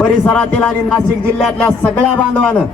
परिसरातील आणि नाशिक जिल्ह्यातल्या सगळ्या बांधवानं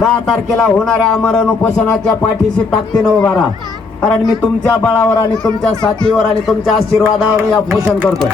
दहा तारखेला होणाऱ्या आमरण उपोषणाच्या पाठीशी ताकदीनं उभा राहा. कारण मी तुमच्या बळावर आणि तुमच्या साथीवर आणि तुमच्या आशीर्वादावर या पोषण करतो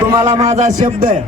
तुम्हाला माझा शब्द आहे.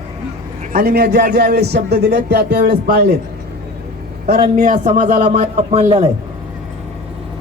आणि मी ज्या ज्या वेळेस शब्द दिले त्या त्यावेळेस पाळलेत. कारण मी या समाजाला मायबाप मानलेला आहे.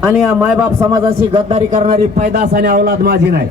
आणि या मायबाप समाजाशी गद्दारी करणारी पैदास आणि अवलाद माझी नाही.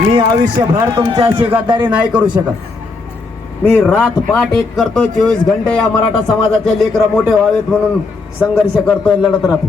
मी आयुष्यभर तुमच्याशी गद्दारी नाही करू शकत. मी रात पाठ एक करतोय चोवीस घंटे या मराठा समाजाचे लेकर मोठे व्हावेत म्हणून संघर्ष करतोय लढत राहतो.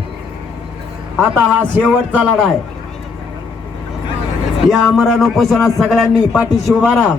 आता हा शेवटचा लढा आहे. या आमरण उपोषणात सगळ्यांनी पाठीशी उभा राहा.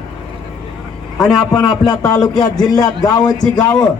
आणि आपण आपल्या तालुक्यात जिल्ह्यात गावाची गावं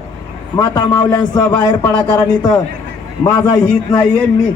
माता मावल्यांसह बाहेर पडा कारण इथं माझा हित नाहीये मी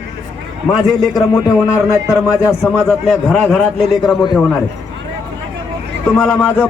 माझे लेकरं मोठे होणार नाहीत तर माझ्या समाजातल्या घराघरातले लेकरं मोठे होणार आहेत. तुम्हाला माझं